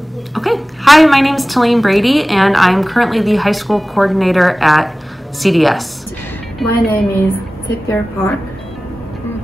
Okay, hi, my name is Talene Brady, and I'm currently the high school coordinator at CDS. My name is Taepyeol Park,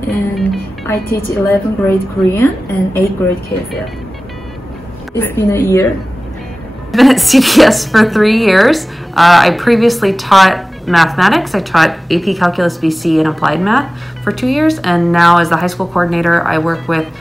and I teach 11th grade Korean and 8th grade KSL. It's been a year. I've been at CDS for three years. Uh, I previously taught mathematics. I taught AP Calculus BC and Applied Math for two years, and now as the high school coordinator, I work with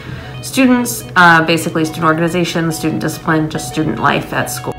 students, uh, basically student organization, student discipline, just student life at school.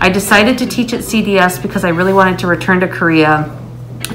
I decided to teach at CDS because I really wanted to return to Korea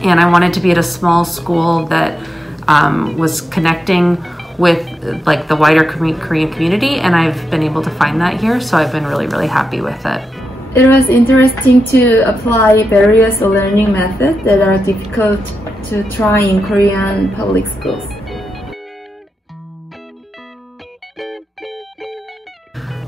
and I wanted to be at a small school that um, was connecting with like the wider Korean community and I've been able to find that here so I've been really really happy with it. It was interesting to apply various learning methods that are difficult to try in Korean public schools.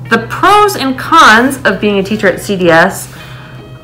The pros and cons of being a teacher at CDS,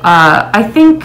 uh, I think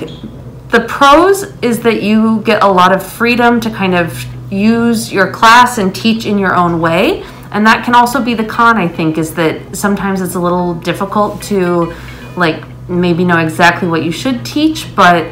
the pros is that you get a lot of freedom to kind of use your class and teach in your own way. And that can also be the con, I think, is that sometimes it's a little difficult to like maybe know exactly what you should teach, but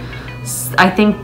I think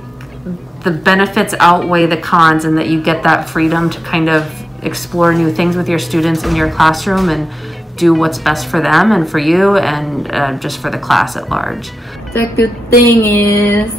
the benefits outweigh the cons and that you get that freedom to kind of explore new things with your students in your classroom and do what's best for them and for you and uh, just for the class at large. The good thing is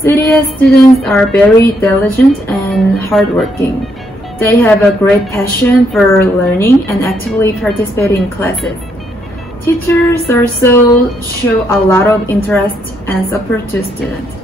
CDS students are very diligent and hardworking. They have a great passion for learning and actively participate in classes. Teachers also show a lot of interest and support to students.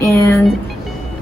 And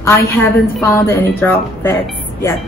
I haven't found any drawbacks yet.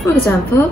For example,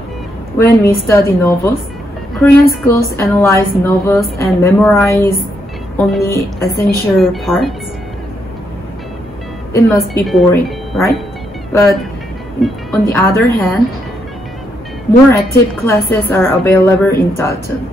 when we study novels, Korean schools analyze novels and memorize only essential parts. It must be boring, right? But on the other hand, more active classes are available in Dalton.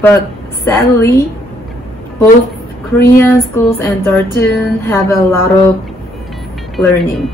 But sadly, both Korean schools and Dalton have a lot of learning.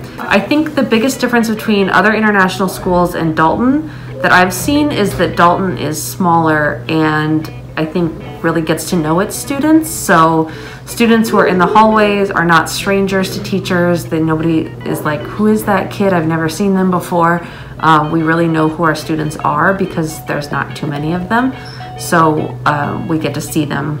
I think the biggest difference between other international schools and Dalton that I've seen is that Dalton is smaller and I think really gets to know its students. So students who are in the hallways are not strangers to teachers. That nobody is like, who is that kid? I've never seen them before. Um, we really know who our students are because there's not too many of them. So uh, we get to see them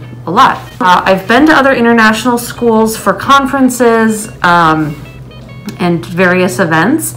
a lot. Uh, I've been to other international schools for conferences um, and various events.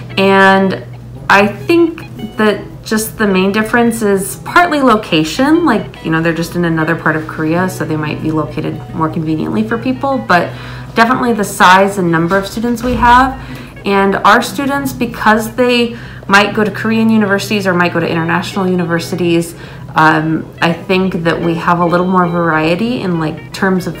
And I think that just the main difference is partly location. Like, you know, they're just in another part of Korea, so they might be located more conveniently for people. But definitely the size and number of students we have. And our students, because they might go to Korean universities or might go to international universities. Um, I think that we have a little more variety in like terms of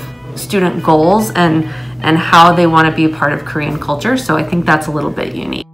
student goals and and how they want to be part of Korean culture. So I think that's a little bit unique.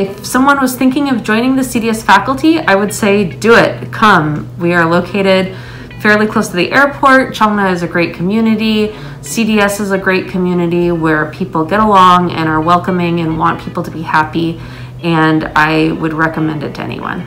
If someone was thinking of joining the CDS faculty, I would say do it. Come. We are located fairly close to the airport. Cheongna is a great community. CDS is a great community where people get along and are welcoming and want people to be happy. And I would recommend it to anyone.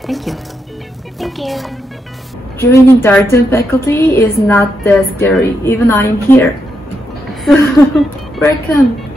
Thank you. Thank you. Joining Dalton faculty is not that scary, even I am here. Welcome.